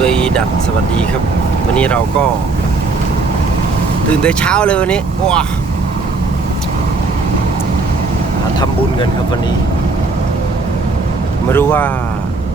วีดัสสวัสดีครับ วันนี้เราก็ ตื่นแต่เช้าเลยวันนี้ว้าทำบุญกันครับวันนี้ ไม่รู้ว่า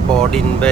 บ่อดินไป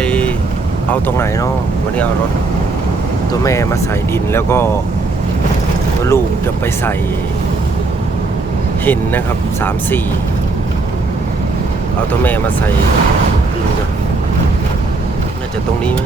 เอาตรงไหนเนาะวันนี้เอารถ ตัวแม่มาใส่ดินแล้วก็ตัวลูกจะไปใส่หินนะครับสามสี่เอาตัวแม่มาใส่ดินกันน่าจะตรงนี้ไหม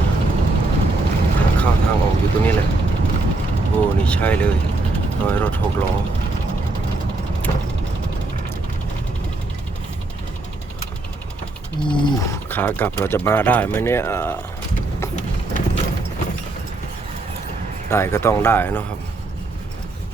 เข้าทางออกอยู่ตรงนี้แหละ โอ้นี่ใช่เลยรอยรถหกล้อขากลับเราจะมาได้ไหมเนี่ยได้ก็ต้องได้เนะครับ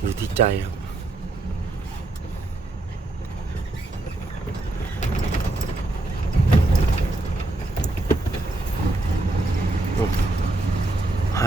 อยู่ที่ใจครับ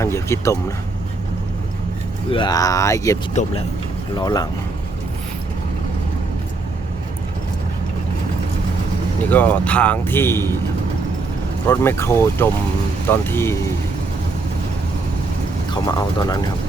ามเหยียบขี้ตมนะเอื้อเหยียบขี้ตมแล้วล้อหลัง นี่ก็ทางที่รถแมคโครจมตอนที่ เขามาเอาตอนนั้นครับ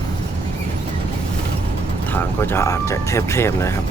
ทางก็จะอาจจะแคบๆนะครับ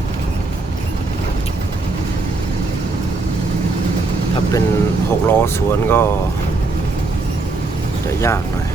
ถ้าเป็นหกล้อสวนก็จะยากหน่อย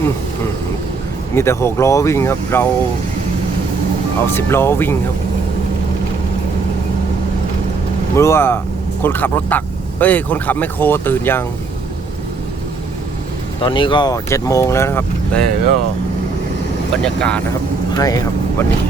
อื้อหือ มีแต่หกล้อวิ่งครับ เราเอาสิบล้อวิ่งครับไม่รู้ว่าคนขับรถตัก เอ้ย คนขับไมคโครตื่นยัง ตอนนี้ก็เจ็ดโมงแล้วนะครับ แต่ก็บรรยากาศนะครับ ให้ครับวันนี้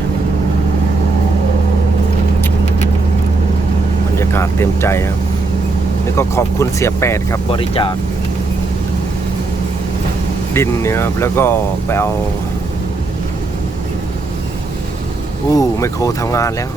บรรยากาศเต็มใจครับนี่ก็ขอบคุณเสียแปดครับบริจาค ดินเนี่ยครับแล้วก็ไปเอาอู้ไมโครทำงานแล้ว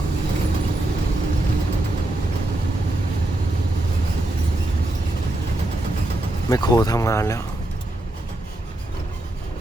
ไมโครทำงานแล้ว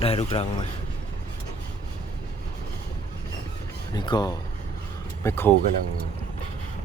ได้ลูกรังไหมนี่ก็ไมโครกำลัง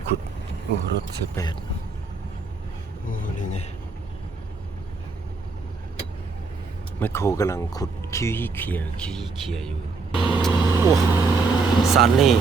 ขุดรถเสียแปดโอ้นี่ไง แมคโครกำลังขุดขี้เขียขี้เขียอยู่โอ้สันนี่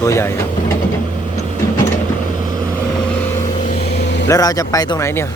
ตัวใหญ่ครับ แล้วเราจะไปตรงไหนเนี่ย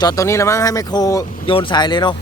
จอดตรงนี้แล้วมั้งให้แมคโครโยนสายเลยเนาะ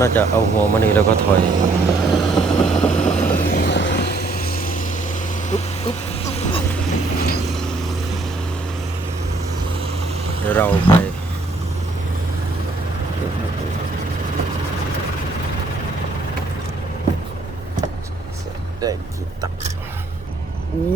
น่าจะเอาหัวมานี่แล้วก็ถอยเดี๋ยวเราไปได้ที่ตักอู้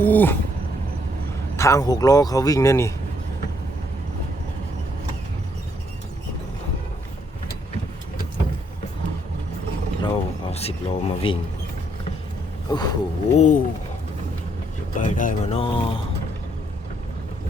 ทางหกล้อเขาวิ่งเนั่นนี่ เราเอาสิบโลมาวิ่ง โอ้โห จะไปได้มาเนาะ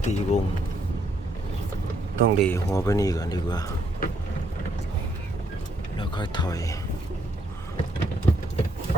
ตีวง ต้องเดหัวไปนี่ก่อนดีกว่า แล้วค่อยถอย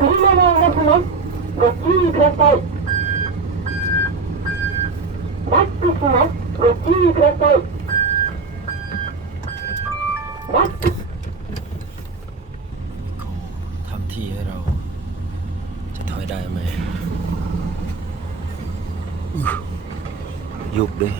車が動きます。ご注意ください。 ได้ไหมอื้อยุบเลย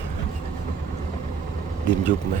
ดินยุบไหม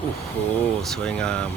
โอ้โห สวยงาม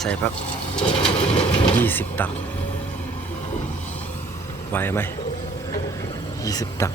ใส่พักยี่สิบตัก ไหวไหมยี่สิบตัก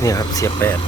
เนี่ยครับเสียบแปด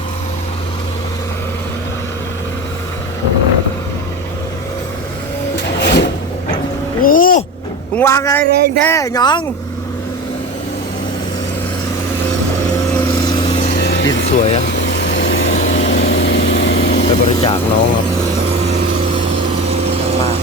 โอ้มึงวางอะไรแรงแท้หน้อง ดินสวยอะบริจาคน้องครับข้างล่าง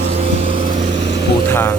ปูทาง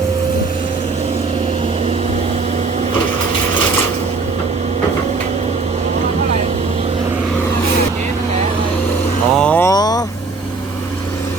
อ๋อ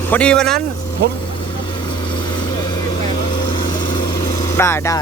พอ ดีวันนั้น ผม ได้ได้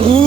อู้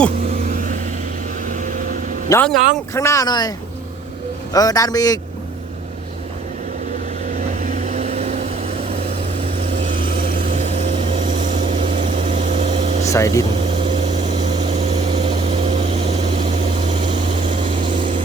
ยองยองข้างหน้าหน่อย เออ ดันไปอีก ใส่ดิน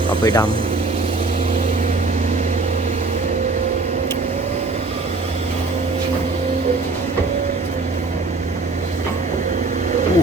เอาไปดำอู้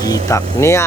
กี่ ตักเนี่ย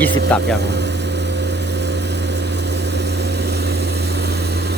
ยี่สิบตักยัง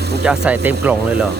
มึงจะใส่เต็มกล่องเลยเหรอ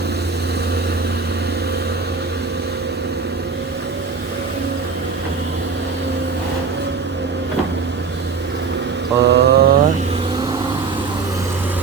เออ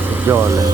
สุดยอดเลย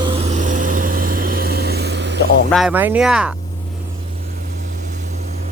จะออกได้ไหมเนี่ย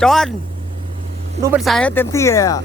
จอน ดูมันใส่ให้เต็มที่เลยอะ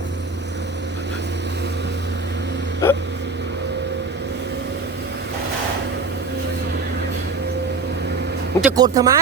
มึงจะกดทำไม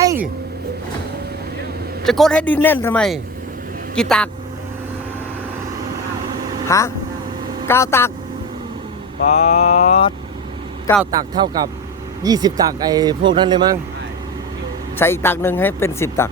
จะกดให้ดินแน่นทำไม กี่ตัก ฮะเก้าตักปอดเก้าตักเท่ากับยี่สิบตักไอ้พวกนั้นเลยมั้ง ใส่อีกตักหนึ่งให้เป็นสิบตัก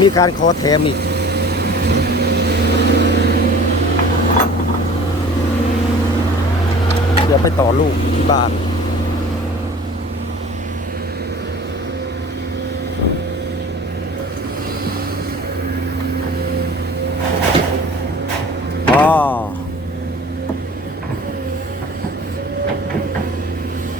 มีการขอแถมอีก เดี๋ยวไปต่อลูกที่บ้าน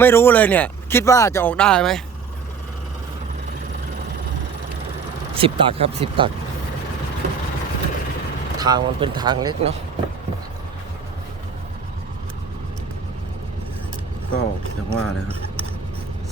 ไม่รู้เลยเนี่ย คิดว่าจะออกได้ไหมสิบตักครับสิบตัก ทางมันเป็นทางเล็กเนาะก็อย่างว่าเลยครับ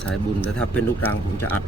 สายบุญแต่ถ้าเป็นลูกรางผมจะอัด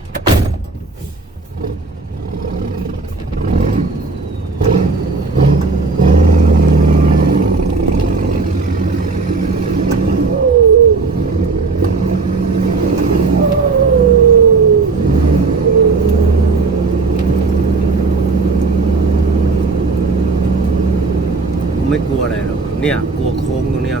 ไม่กลัวอะไรหรอกเนี่ยกลัวโค้งตรงเนี้ย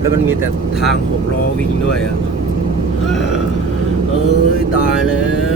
แล้วมันมีแต่ทางหกล้อวิ่งด้วยอะเอ้ยตายแล้ว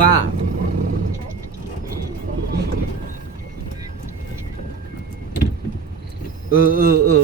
ว่าเออเออเออ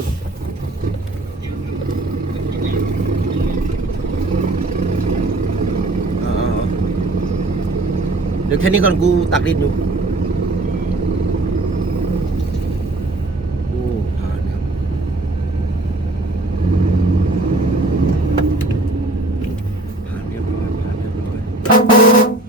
อ่าๆเดี๋ยวแค่นี้ก่อนกูตักดินอยู่โอ้ผ่านครับผ่านเรียบร้อยผ่านเรียบร้อย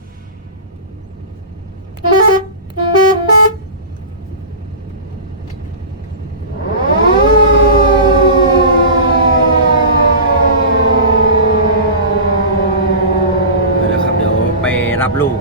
ไปแล้วครับ เดี๋ยวไปรับลูก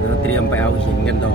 เดี๋ยวเตรียมไปเอาหินกันต่อ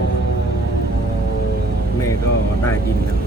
แม่ก็ได้ดินแล้ว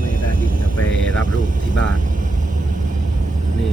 แม่ได้ดินแล้วไปรับลูกที่บ้านนี่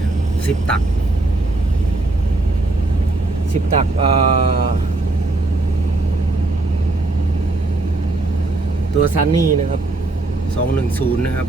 สิบตักสิบตักเอ่อตัวซันนี่นะครับสองหนึ่งศูนย์นะครับ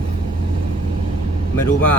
ไม่รู้ว่า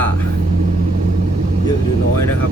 เยอะหรือน้อยนะครับ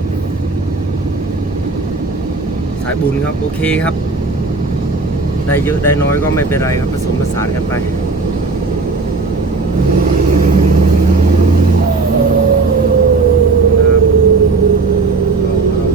สายบุญครับ โอเคครับ ได้เยอะได้น้อยก็ไม่เป็นไรครับผสมผสานกันไป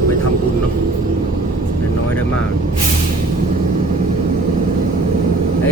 ไปทำบุญเนาะได้น้อยได้มากไอ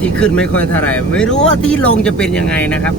ที่ขึ้นไม่ค่อยเท่าไหร่ไม่รู้ว่าที่ลงจะเป็นยังไงนะครับ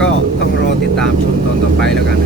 ก็ต้องรอติดตามชมตอนต่อไปแล้วกัน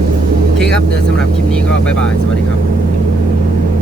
โอเคครับเดี๋ยวสำหรับคลิปนี้ก็บายบาย สวัสดีครับ